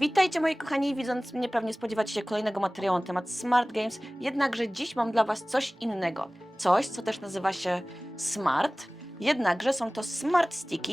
Witajcie moi kochani, widząc mnie pewnie spodziewacie się kolejnego materiału na temat Smart Games, jednakże dziś mam dla Was coś innego. Coś, co też nazywa się Smart, jednakże są to Smart Sticky,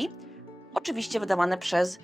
oczywiście wydawane przez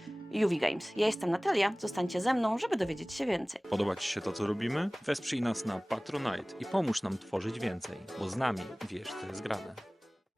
UV Games. Ja jestem Natalia, zostańcie ze mną, żeby dowiedzieć się więcej. Podoba Ci się to, co robimy? Wesprzyj nas na Patronite i pomóż nam tworzyć więcej, bo z nami wiesz, co jest grane.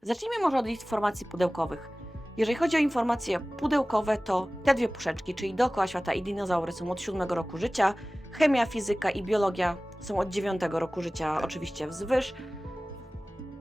Zacznijmy może od informacji pudełkowych. Jeżeli chodzi o informacje pudełkowe, to te dwie puszeczki, czyli Dookoła Świata i Dinozaury są od 7 roku życia, Chemia, Fizyka i Biologia są od 9 roku życia, oczywiście wzwyż.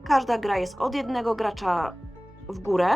Każda gra jest od jednego gracza w górę.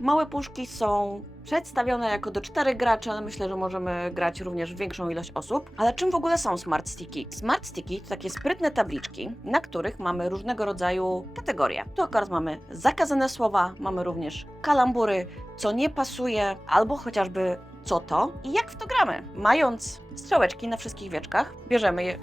Małe puszki są przedstawione jako do czterech graczy, ale myślę, że możemy grać również większą ilość osób. Ale czym w ogóle są Smart Sticky? Smart Sticky to takie sprytne tabliczki, na których mamy różnego rodzaju kategorie. Tu akurat mamy zakazane słowa, mamy również kalambury, co nie pasuje, albo chociażby co to i jak w to gramy. Mając strzałeczki na wszystkich wieczkach, bierzemy je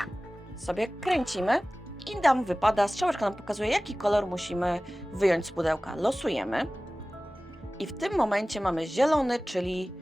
sobie, kręcimy i nam wypada, strzałeczka nam pokazuje, jaki kolor musimy wyjąć z pudełka. Losujemy i w tym momencie mamy zielony, czyli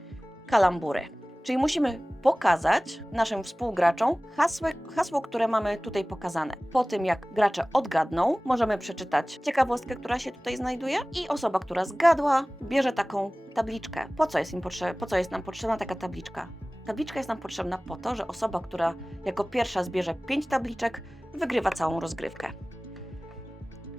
kalambury. Czyli musimy pokazać naszym współgraczom hasło, hasło, które mamy tutaj pokazane. Po tym, jak gracze odgadną, możemy przeczytać ciekawostkę, która się tutaj znajduje i osoba, która zgadła, bierze taką tabliczkę. Po co jest, im potrze- po co jest nam potrzebna taka tabliczka? Tabliczka jest nam potrzebna po to, że osoba, która jako pierwsza zbierze pięć tabliczek, wygrywa całą rozgrywkę.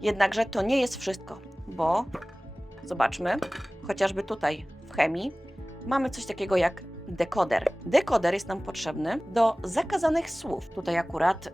Jednakże to nie jest wszystko, bo zobaczmy, chociażby tutaj w chemii mamy coś takiego jak dekoder. Dekoder jest nam potrzebny do zakazanych słów. Tutaj akurat e,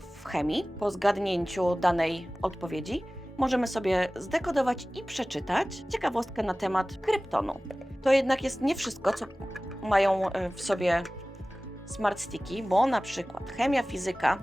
w chemii, po zgadnięciu danej odpowiedzi, możemy sobie zdekodować i przeczytać ciekawostkę na temat kryptonu. To jednak jest nie wszystko, co mają e, w sobie smart sticky, bo na przykład chemia, fizyka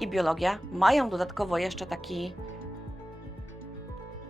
i biologia mają dodatkowo jeszcze taki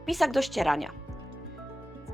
pisak do ścierania.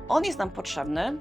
On jest nam potrzebny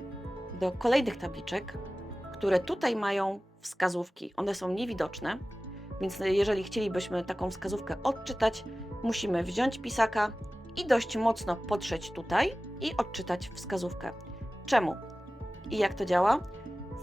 do kolejnych tabliczek, które tutaj mają wskazówki. One są niewidoczne, więc jeżeli chcielibyśmy taką wskazówkę odczytać, musimy wziąć pisaka i dość mocno potrzeć tutaj i odczytać wskazówkę. Czemu? I jak to działa?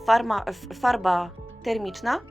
Farma, farba termiczna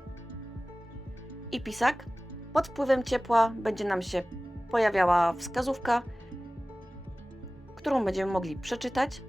i pisak. Pod wpływem ciepła będzie nam się pojawiała wskazówka, którą będziemy mogli przeczytać.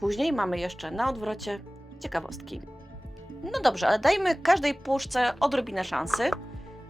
Później mamy jeszcze na odwrocie ciekawostki. No dobrze, ale dajmy każdej puszce odrobinę szansy.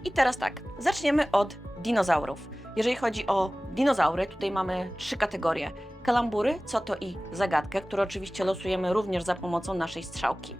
I teraz tak, zaczniemy od dinozaurów. Jeżeli chodzi o dinozaury, tutaj mamy trzy kategorie. Kalambury, co to i zagadkę, które oczywiście losujemy również za pomocą naszej strzałki.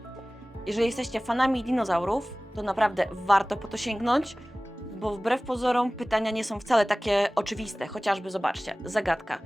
Jeżeli jesteście fanami dinozaurów, to naprawdę warto po to sięgnąć, bo wbrew pozorom pytania nie są wcale takie oczywiste. Chociażby zobaczcie, zagadka.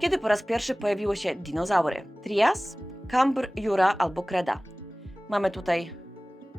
Kiedy po raz pierwszy pojawiły się dinozaury? Trias, Kambr, Jura albo Kreda? Mamy tutaj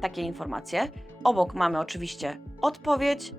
takie informacje. Obok mamy oczywiście odpowiedź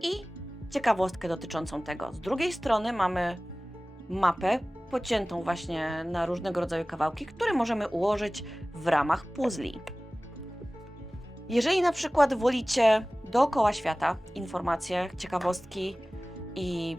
i ciekawostkę dotyczącą tego. Z drugiej strony mamy mapę pociętą właśnie na różnego rodzaju kawałki, które możemy ułożyć w ramach puzli. Jeżeli na przykład wolicie dookoła świata informacje, ciekawostki i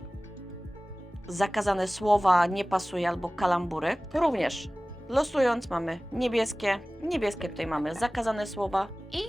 zakazane słowa nie pasuje albo kalambury, również losując mamy niebieskie, niebieskie tutaj mamy zakazane słowa i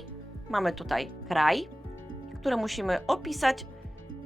mamy tutaj kraj, które musimy opisać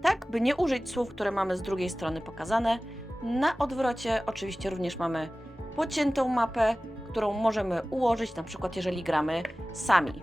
tak, by nie użyć słów, które mamy z drugiej strony pokazane. Na odwrocie oczywiście również mamy pociętą mapę, którą możemy ułożyć, na przykład jeżeli gramy sami.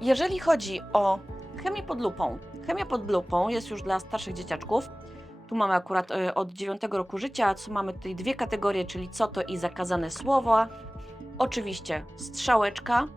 Jeżeli chodzi o chemię pod lupą, chemia pod lupą jest już dla starszych dzieciaczków. Tu mamy akurat e, od 9 roku życia, co mamy tutaj dwie kategorie, czyli co to i zakazane słowa. Oczywiście strzałeczka,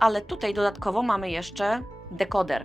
ale tutaj dodatkowo mamy jeszcze dekoder.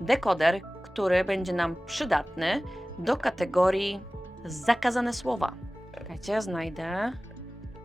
Dekoder, który będzie nam przydatny do kategorii zakazane słowa. Czekajcie, znajdę.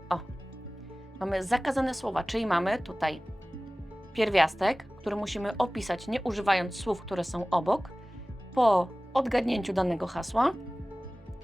O, mamy zakazane słowa, czyli mamy tutaj pierwiastek, który musimy opisać nie używając słów, które są obok. Po odgadnięciu danego hasła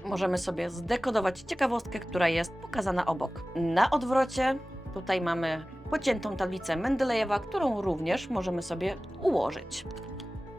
możemy sobie zdekodować ciekawostkę, która jest pokazana obok. Na odwrocie tutaj mamy pociętą tablicę Mendelejewa, którą również możemy sobie ułożyć.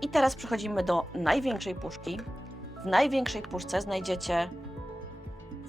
I teraz przechodzimy do największej puszki. W największej puszce znajdziecie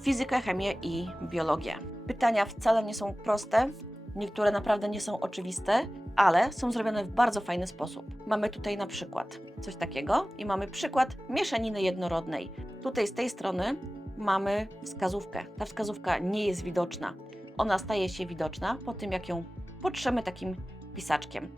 fizykę, chemię i biologię. Pytania wcale nie są proste, Niektóre naprawdę nie są oczywiste, ale są zrobione w bardzo fajny sposób. Mamy tutaj na przykład coś takiego i mamy przykład mieszaniny jednorodnej. Tutaj z tej strony mamy wskazówkę. Ta wskazówka nie jest widoczna. Ona staje się widoczna po tym, jak ją potrzemy takim pisaczkiem.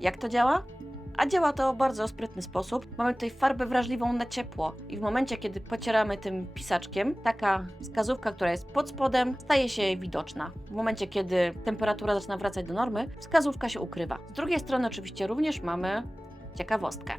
Jak to działa? A działa to w bardzo sprytny sposób. Mamy tutaj farbę wrażliwą na ciepło i w momencie, kiedy pocieramy tym pisaczkiem, taka wskazówka, która jest pod spodem, staje się widoczna. W momencie, kiedy temperatura zaczyna wracać do normy, wskazówka się ukrywa. Z drugiej strony oczywiście również mamy ciekawostkę.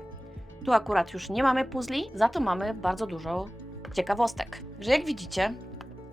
Tu akurat już nie mamy puzli, za to mamy bardzo dużo ciekawostek. Że jak widzicie,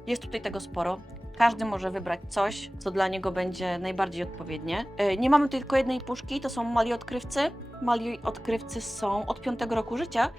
jest tutaj tego sporo. Każdy może wybrać coś, co dla niego będzie najbardziej odpowiednie. E, Nie mamy tutaj tylko jednej puszki, to są mali odkrywcy. Mali odkrywcy są od 5 roku życia,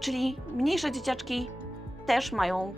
czyli mniejsze dzieciaczki też mają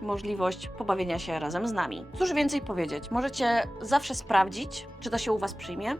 możliwość pobawienia się razem z nami. Cóż więcej powiedzieć? Możecie zawsze sprawdzić, czy to się u Was przyjmie.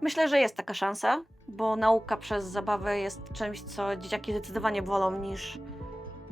Myślę, że jest taka szansa, bo nauka przez zabawę jest czymś, co dzieciaki zdecydowanie wolą niż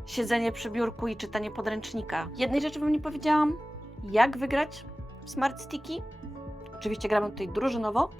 siedzenie przy biurku i czytanie podręcznika. Jednej rzeczy Wam nie powiedziałam. Jak wygrać Smart Sticky? Oczywiście gramy tutaj drużynowo.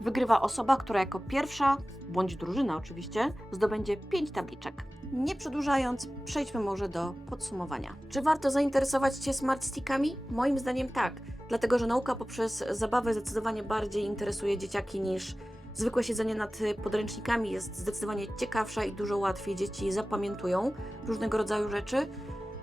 Wygrywa osoba, która jako pierwsza, bądź drużyna oczywiście, zdobędzie 5 tabliczek. Nie przedłużając, przejdźmy może do podsumowania. Czy warto zainteresować się Smart Stickami? Moim zdaniem tak, dlatego że nauka poprzez zabawę zdecydowanie bardziej interesuje dzieciaki niż zwykłe siedzenie nad podręcznikami. Jest zdecydowanie ciekawsza i dużo łatwiej dzieci zapamiętują różnego rodzaju rzeczy.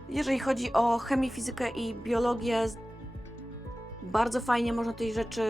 Jeżeli chodzi o chemię, fizykę i biologię, bardzo fajnie można tej rzeczy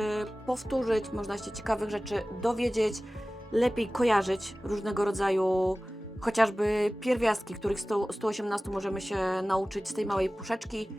powtórzyć, można się ciekawych rzeczy dowiedzieć, lepiej kojarzyć różnego rodzaju chociażby pierwiastki, których 100, 118 możemy się nauczyć z tej małej puszeczki.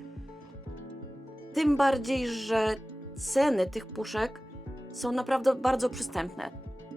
Tym bardziej, że ceny tych puszek są naprawdę bardzo przystępne.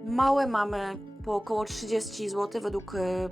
Małe mamy po około 30 zł według e,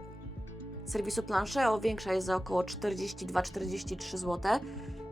serwisu Plancheo, większa jest za około 42-43 zł,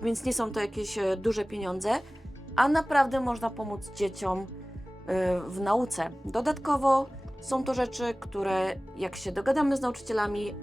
więc nie są to jakieś e, duże pieniądze, a naprawdę można pomóc dzieciom e, w nauce. Dodatkowo są to rzeczy, które jak się dogadamy z nauczycielami,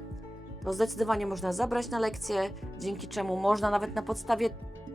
to zdecydowanie można zabrać na lekcje, dzięki czemu można nawet na podstawie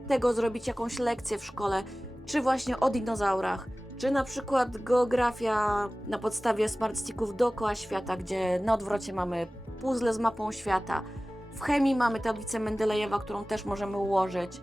tego zrobić jakąś lekcję w szkole, czy właśnie o dinozaurach, czy na przykład geografia na podstawie smart sticków dookoła świata, gdzie na odwrocie mamy puzzle z mapą świata. W chemii mamy tablicę Mendelejewa, którą też możemy ułożyć.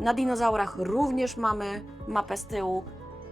Na dinozaurach również mamy mapę z tyłu.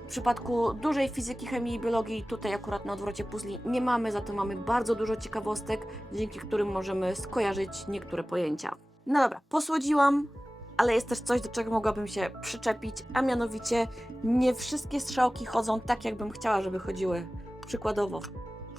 W przypadku dużej fizyki, chemii i biologii, tutaj akurat na odwrocie puzli nie mamy, za to mamy bardzo dużo ciekawostek, dzięki którym możemy skojarzyć niektóre pojęcia. No dobra, posłodziłam, ale jest też coś, do czego mogłabym się przyczepić, a mianowicie nie wszystkie strzałki chodzą tak, jakbym chciała, żeby chodziły. Przykładowo,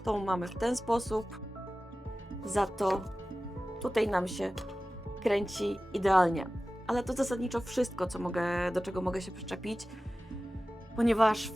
tą mamy w ten sposób, za to tutaj nam się kręci idealnie. Ale to zasadniczo wszystko, co mogę, do czego mogę się przyczepić, ponieważ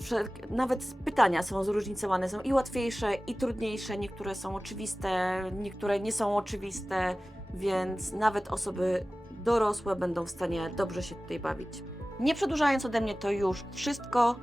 nawet pytania są zróżnicowane, są i łatwiejsze, i trudniejsze, niektóre są oczywiste, niektóre nie są oczywiste, więc nawet osoby dorosłe będą w stanie dobrze się tutaj bawić. Nie przedłużając ode mnie to już wszystko.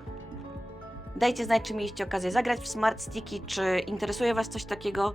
Dajcie znać, czy mieliście okazję zagrać w Smart Sticky, czy interesuje Was coś takiego